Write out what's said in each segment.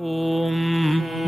ॐ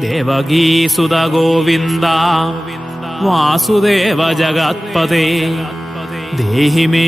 देवगीसुत गोविन्द वासुदेव जगत्पते देहि मे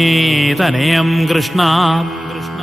तनयं कृष्ण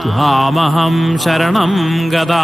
त्वामहं शरणं गदा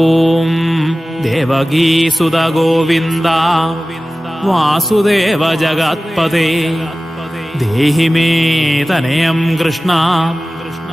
ॐ देवगीसुत गोविन्द वासुदेव जगत्पते देहि मे तनयं कृष्ण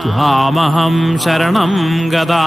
त्वामहं शरणं गदा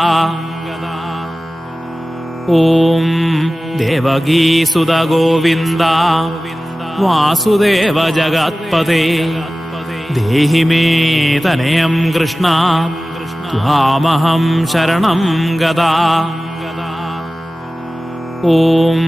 ॐ देवगीसुत गोविन्द वासुदेव जगत्पते देहि मे तनयं कृष्ण त्वामहं शरणं गदा ॐ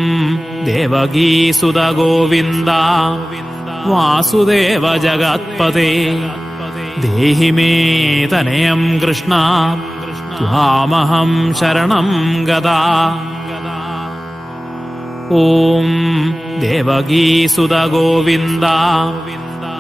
देवगीसुत गोविन्द वासुदेव जगत्पते ദേഹി മേ തനയം കൃഷ്ണ. ത്വാമഹം ശരണം ഗതാ ഓം ദേവകീസുത ഗോവിന്ദ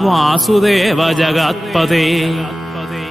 വാസുദേവ ജഗത്പതേ.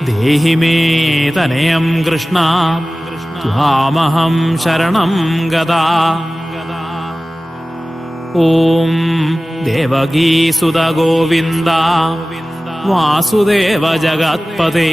ദേഹി മേ തനയം കൃഷ്ണ. ത്വാമഹം ശരണം ഗതാ ॐ देवगीसुत गोविन्द वासुदेव जगत्पते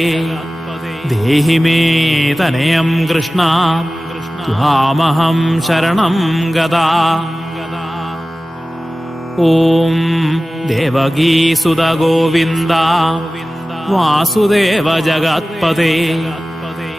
देहि मे तनयं कृष्ण त्वामहं शरणं गदा ॐ देवगीसुत गोविन्द वासुदेव जगत्पते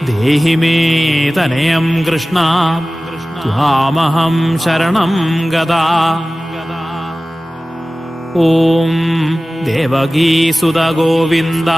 देहि मे तनयं कृष्ण त्वामहं शरणं गदा ॐ देवगीसुत गोविन्द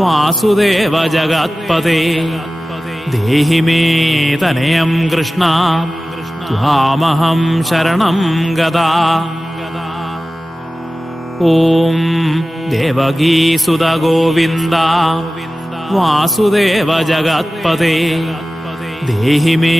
वासुदेव जगत्पते देहि मे तनयं कृष्ण त्वामहं शरणं गदा ॐ देवगीसुत गोविन्द वासुदेव जगत्पते देहि मे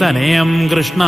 तनयं कृष्ण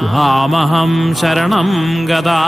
त्वामहं शरणं गदा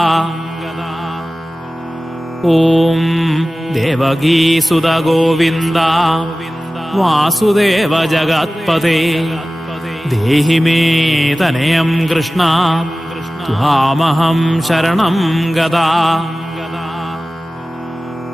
ॐ देवगीसुत गोविन्द वासुदेव जगत्पते देहि मे तनयं कृष्ण त्वामहं शरणं गदा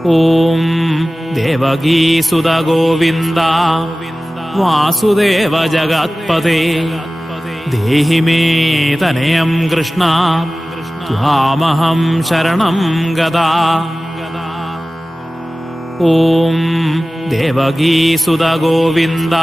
ॐ देवगीसुत गोविन्द वासुदेव जगत्पते ദേഹി മേ തനയം കൃഷ്ണ. ത്വാമഹം ശരണം ഗതാ ഓം ദേവകീസുത ഗോവിന്ദ.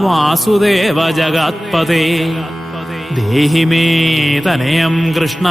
വാസുദേവ ജഗത്പതേ. ദേഹി മേ തനയം കൃഷ്ണ.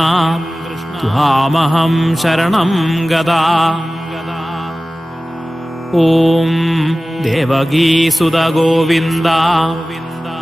ത്വാമഹം ശരണം ഗതാ ॐ देवगीसुत गोविन्द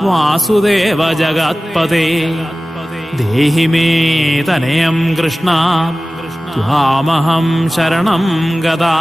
वासुदेव जगत्पते देहि मे तनयं कृष्ण त्वामहं शरणं गदा।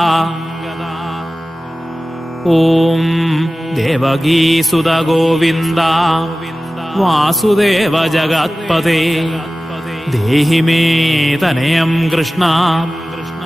ॐ देवगीसुत गोविन्द वासुदेव जगत्पते देहि मे तनयं कृष्ण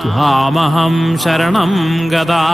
त्वामहं शरणं गदा।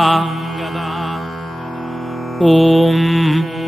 ॐ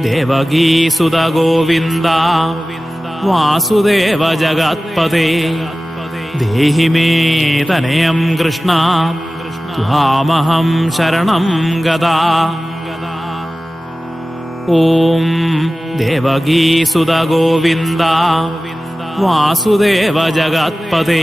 देवगीसुत गोविन्द वासुदेव जगत्पते। देहि मे तनयं कृष्ण। त्वामहं शरणं गदा। ॐ देवगीसुत गोविन्द वासुदेव जगत्पते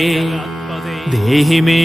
ദേഹി മേ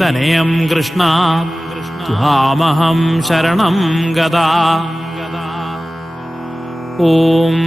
തനയം കൃഷ്ണ. ത്വാമഹം ശരണം ഗതാ ഓം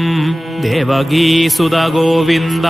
ദേവകീസുത ഗോവിന്ദ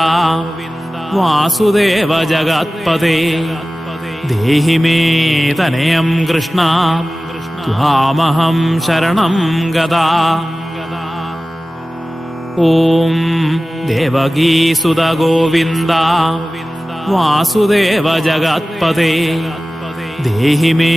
വാസുദേവ ജഗത്പദേ ദേഹി മേ തനയം കൃഷ്ണ. ത്വാമഹം ശരണം ഗതാ ഓം ദേവകീസുത ഗോവിന്ദ വാസുദേവ ജഗത്പദേ ദേഹി മേ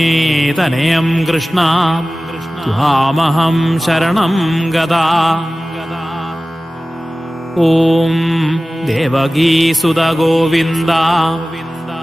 തനയം കൃഷ്ണ. ത്വാമഹം ശരണം ഗതാ ഓം ദേവകീസുത ഗോവിന്ദ.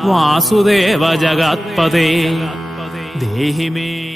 വാസുദേവ ജഗത്പദേ ദേഹി മേ